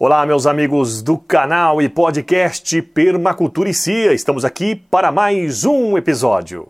Olá, meus amigos do canal e podcast Permacultura e Cia. Estamos aqui para mais um episódio.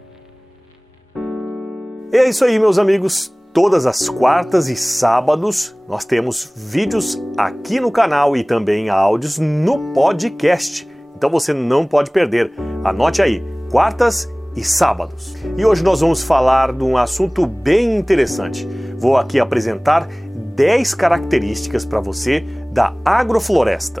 E é isso aí, meus amigos. Todas as quartas e sábados nós temos vídeos aqui no canal e também áudios no podcast. Então você não pode perder. Anote aí, quartas e sábados. E hoje nós vamos falar de um assunto bem interessante. Vou aqui apresentar 10 características para você da agrofloresta.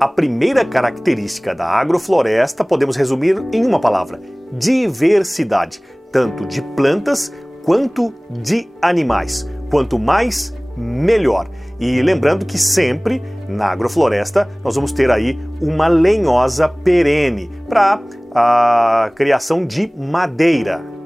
A primeira característica da agrofloresta podemos resumir em uma palavra: diversidade, tanto de plantas quanto de animais. Quanto mais, melhor. E lembrando que sempre na agrofloresta nós vamos ter aí uma lenhosa perene para a criação de madeira.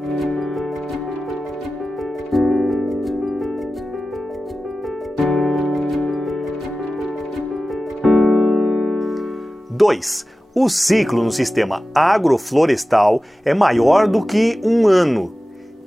2. O ciclo no sistema agroflorestal é maior do que um ano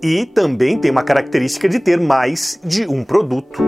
e também tem uma característica de ter mais de um produto.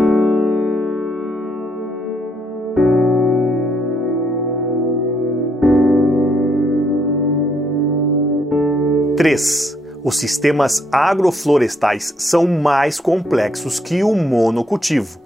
Três. Os sistemas agroflorestais são mais complexos que o monocultivo,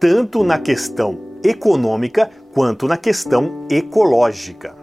tanto na questão econômica quanto na questão ecológica.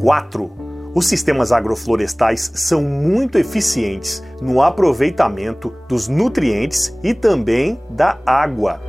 Quatro. Os sistemas agroflorestais são muito eficientes no aproveitamento dos nutrientes e também da água.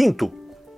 Quinto,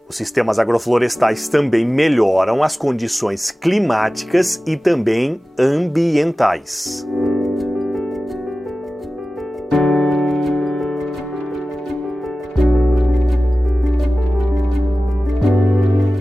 os sistemas agroflorestais também melhoram as condições climáticas e também ambientais.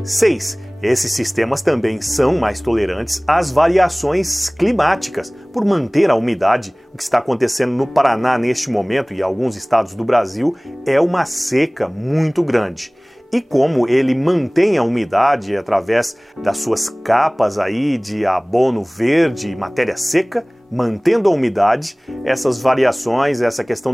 Seis, esses sistemas também são mais tolerantes às variações climáticas, por manter a umidade. O que está acontecendo no Paraná neste momento e alguns estados do Brasil é uma seca muito grande. E como ele mantém a umidade através das suas capas aí de abono verde e matéria seca, mantendo a umidade, essas variações, essa questão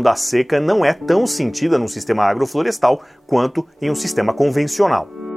da seca não é tão sentida no sistema agroflorestal quanto em um sistema convencional.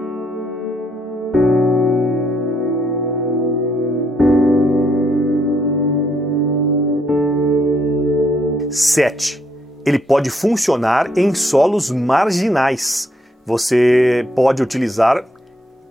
7. Ele pode funcionar em solos marginais. Você pode utilizar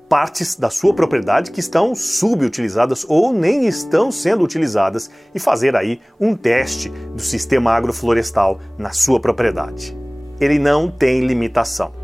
partes da sua propriedade que estão subutilizadas ou nem estão sendo utilizadas e fazer aí um teste do sistema agroflorestal na sua propriedade. Ele não tem limitação.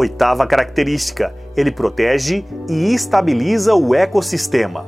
Oitava característica: ele protege e estabiliza o ecossistema.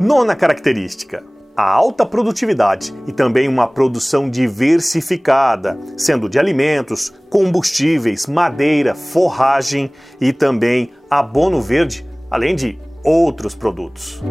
Nona característica: a alta produtividade e também uma produção diversificada, sendo de alimentos, combustíveis, madeira, forragem e também abono verde, além de outros produtos.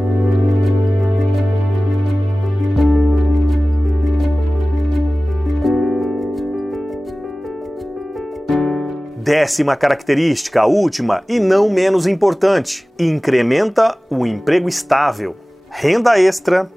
Décima característica, a última e não menos importante, incrementa o emprego estável, renda extra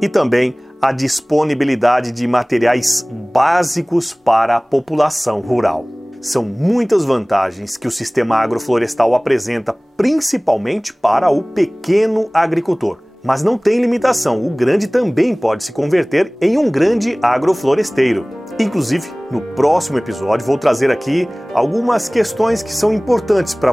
e também a disponibilidade de materiais básicos para a população rural. São muitas vantagens que o sistema agroflorestal apresenta, principalmente para o pequeno agricultor. Mas não tem limitação, o grande também pode se converter em um grande agrofloresteiro. Inclusive, no próximo episódio vou trazer aqui algumas questões que são importantes para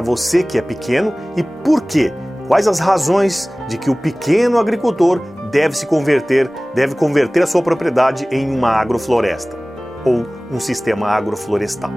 você que é pequeno e por quê. Quais as razões de que o pequeno agricultor deve se converter, deve converter a sua propriedade em uma agrofloresta ou um sistema agroflorestal.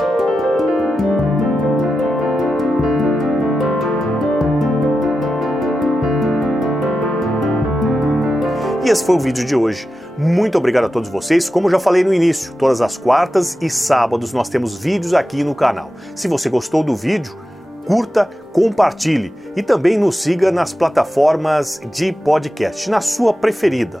Esse foi o vídeo de hoje. Muito obrigado a todos vocês. Como já falei no início, todas as quartas e sábados nós temos vídeos aqui no canal. Se você gostou do vídeo, curta, compartilhe e também nos siga nas plataformas de podcast, na sua preferida.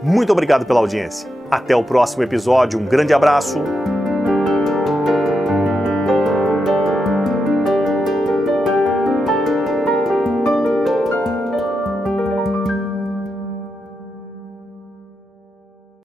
Muito obrigado pela audiência. Até o próximo episódio. Um grande abraço.